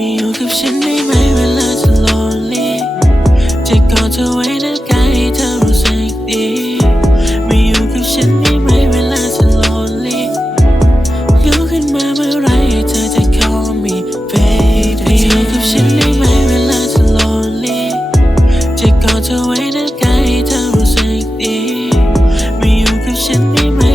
ไม่อยู่กับฉันได้ไหมเวลาจะ lonely จะกอดเธอไว้นั้น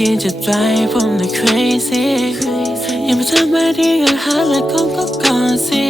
ที่จะ drive ผมเลย crazy อย่ามาทำอะไรที่ก็หาและคงก็ก่อนสิ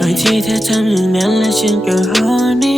บางทีเธอทำอย่างนั้นและฉันก็ horny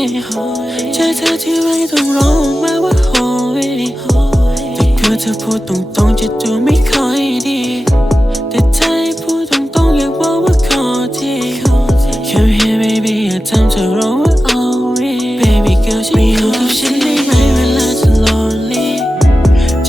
เจอเธอที่ไรต้องร้องมาว่า holy แต่กลัวเธอพูดตรงๆจะดูไม่ค่อย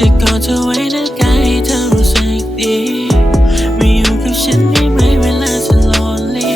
จะกอดเธอไว้นะกายให้เธอรู้สึกดีไม่อยู่กับฉันได้ไหมเวลาฉัน lonely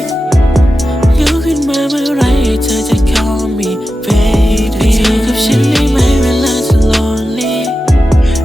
ลุกขึ้นมาเมื่อไรเธอจะ call me baby อยู่กับฉันได้ไหมเวลาฉัน lonely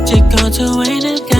จะกอดเธอไว้นะกาย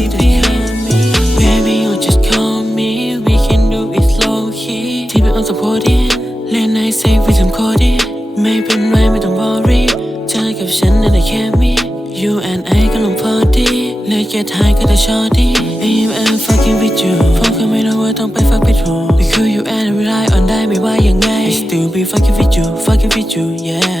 ไม่เป็นไรไม่ต้อง worry เธอกับฉันนั่นแหละแค่มี you and I ก็ลงพอดีเลย get high ก็ได้ชอดี I'm I'm fucking with you พวกเขาไม่รู้ว่าต้องไป fuck with who because you and I rely on ได้ไม่ว่ายังไง I still be fucking with you fucking with you yeah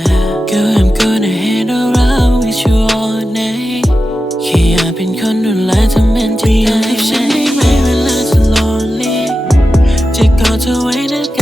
girl I'm gonna hang around with you all night แค่อยากเป็นคนดูแลเธอแม่นที่ได้ไหมฉันได้ไหมเวลาเธอ lonely จะกอดเธอไว้นะกา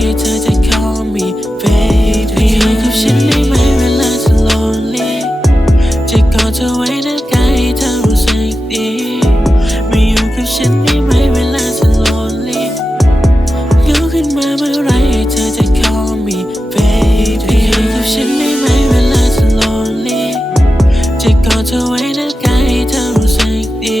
เธอไว้นกายให้เธอรู้สึกดี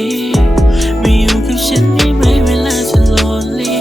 ไม่อยู่กับฉันได้ไหมเวลาเธอ lonely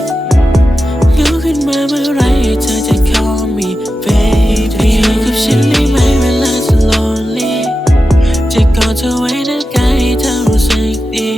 ลุกขึ้นมาเมื่อไรเธอจะ call me baby ไม่อยู่กับฉันได้ไหมเวลาเธอ lonely จะกอดเธอไว้นกายให้เธอรู้สึกดี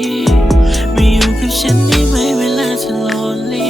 ไม่อยู่กับฉันได้ไหมเวลาเธอ lonely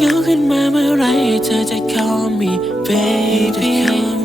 ลุกขึ้นมาเมื่อไรเธอจะ call me baby